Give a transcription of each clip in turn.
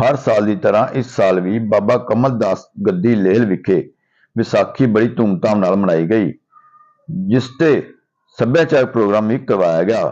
ਹਰ ਸਾਲ ਦੀ ਤਰ੍ਹਾਂ ਇਸ ਸਾਲ ਵੀ ਬਾਬਾ ਕਮਲ ਦਾਸ ਗੱਦੀ ਲੇਲ ਵਿਖੇ ਵਿਸਾਖੀ ਬੜੀ ਧੂਮਧਾਮ ਨਾਲ ਮਨਾਈ ਗਈ, ਜਿਸ ਤੇ ਸੱਭਿਆਚਾਰਕ ਪ੍ਰੋਗਰਾਮ ਵੀ ਕਰਵਾਇਆ ਗਿਆ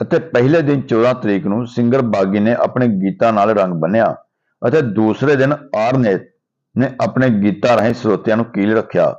ਅਤੇ ਪਹਿਲੇ ਦਿਨ 14 ਤਰੀਕ ਨੂੰ ਸਿੰਗਰ ਬਾਗੀ ਨੇ ਆਪਣੇ ਗੀਤਾਂ ਨਾਲ ਰੰਗ ਬੰਨਿਆ ਅਤੇ ਦੂਸਰੇ ਦਿਨ ਆਰਨੇਤ ਨੇ ਆਪਣੇ ਗੀਤਾਂ ਰਾਹੀਂ ਸਰੋਤਿਆਂ ਨੂੰ ਕੀਲ ਰੱਖਿਆ।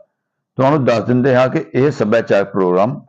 ਤੁਹਾਨੂੰ ਦੱਸ ਦਿੰਦੇ ਹਾਂ ਕਿ ਇਹ ਸੱਭਿਆਚਾਰਕ ਪ੍ਰੋਗਰਾਮ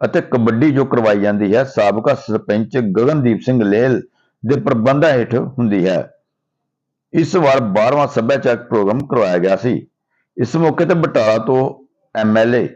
ਅਤੇ ਕਬੱਡੀ ਜੋ ਕਰਵਾਈ ਜਾਂਦੀ ਹੈ, ਸਾਬਕਾ ਸਰਪੰਚ ਗਗਨਦੀਪ ਸਿੰਘ ਲੇਲ ਦੇ ਪ੍ਰਬੰਧਾਂ ਹੇਠ ਹੁੰਦੀ ਹੈ। ਇਸ ਵਾਰ 12ਵਾਂ ਸੱਭਿਆਚਾਰਕ ਪ੍ਰੋਗਰਾਮ ਕਰਵਾਇਆ ਗਿਆ ਸੀ। ਇਸ ਮੌਕੇ ਤੇ ਬਟਾਲਾ ਤੋਂ ਐਮਐਲਏ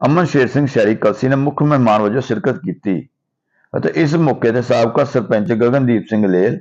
ਅਮਨ ਸ਼ੇਰ ਸਿੰਘ ਸ਼ਹਿਰੀ ਕਲਸੀ ਨੇ ਮੁੱਖ ਮਹਿਮਾਨ ਵਜੋਂ ਸ਼ਿਰਕਤ ਕੀਤੀ ਅਤੇ ਇਸ ਮੌਕੇ ਤੇ ਸਾਬਕਾ ਸਰਪੰਚ ਗਗਨਦੀਪ ਸਿੰਘ ਲੇਲ,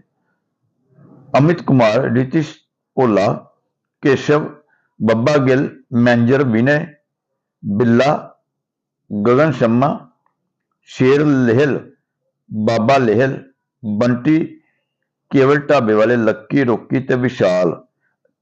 ਅਮਿਤ ਕੁਮਾਰ, ਰਿਤਿਸ਼ ਭੋਲਾ, ਕੇਸ਼ਵ, ਬੱਬਾ ਗਿੱਲ, ਮੈਨੇਜਰ ਵਿਨੇ, ਬਿੱਲਾ, ਗਗਨ ਸ਼ਰਮਾ, ਸ਼ੇਰ ਲਹਿਲ ਬਾਬਾ ਲਹਿਲ ਬੰਟੀ, ਕੇਵਲ ਢਾਬੇ ਵਾਲੇ ਲੱਕੀ, ਰੋਕੀ ਤੇ ਵਿਸ਼ਾਲ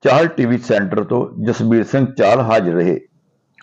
ਚਾਹਲ ਟੀਵੀ ਸੈਂਟਰ ਤੋਂ ਜਸਬੀਰ ਸਿੰਘ ਚਾਲ ਹਾਜ਼ਰ ਰਹੇ।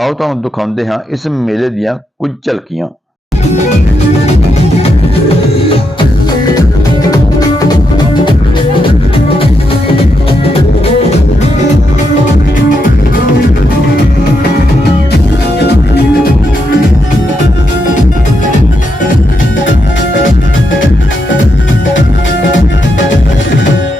ਆਓ ਤੁਹਾਨੂੰ ਦਿਖਾਉਂਦੇ ਹਾਂ ਇਸ ਮੇਲੇ ਦੀਆਂ ਕੁਝ ਝਲਕੀਆਂ।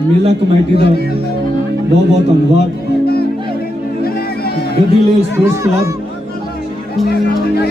ਮੇਲਾ ਕਮੇਟੀ ਦਾ ਬਹੁਤ ਬਹੁਤ ਧੰਨਵਾਦ ਗੱਦੀਲੇ ਸਪੋਰਟਸ ਕਲੱਬ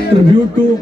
ਟ੍ਰਿਬਿਊਟ ਟੂ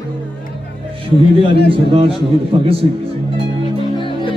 ਸ਼ਹੀਦ ਆਜਮ ਸਰਦਾਰ ਸ਼ਹੀਦ ਭਗਤ ਸਿੰਘ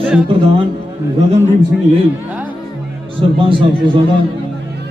ਸੋ ਪ੍ਰਧਾਨ ਗਗਨਦੀਪ ਸਿੰਘ ਲੇਲ ਸਰਪੰਚ ਸਾਹਿਬ ਫੋਜ਼ਾਦਾ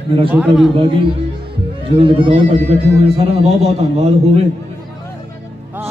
ਮੇਰਾ ਛੋਟਾ ਵੀਰ ਬਾਗੀ ਜਿਹਨਾਂ ਦੇ ਬਦੌਲਤ ਅੱਜ ਇਕੱਠੇ ਹੋਏ ਹਾਂ। ਸਾਰਿਆਂ ਦਾ ਬਹੁਤ ਬਹੁਤ ਧੰਨਵਾਦ ਹੋਵੇ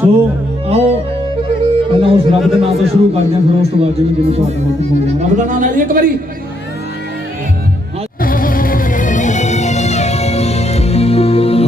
ਸੋ ਆਓ ਪਹਿਲਾਂ ਉਸ ਰੱਬ ਦੇ ਨਾਮ ਤੋਂ ਸ਼ੁਰੂ ਕਰਦੇ ਹਾਂ, ਫਿਰ ਉਸ ਤੋਂ ਬਾਅਦ ਜਿਵੇਂ ਜਿਵੇਂ ਤੁਹਾਡਾ ਹੁਕਮ ਹੋਊਗਾ ਰੱਬ ਦਾ ਨਾਮ ਲੈ ਲਈਏ ਇੱਕ ਵਾਰੀ।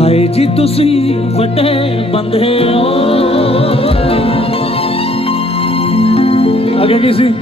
ਹਾਏ ਜੀ ਤੁਸੀਂ ਵੱਡੇ ਬੰਦੇ ਹੋ। ਅਗੇ ਕੀ ਸੀ?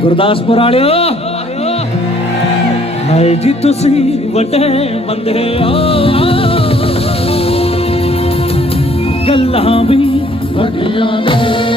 ਗੁਰਦਾਸਪੁਰ ਵਾਲਿਓ। ਹਾਏ ਜੀ ਤੁਸੀਂ ਵੱਡੇ ਬੰਦੇ ਹੋ। ਗੱਲਾਂ ਵੀ ਵੱਡੀਆਂ ਨੇ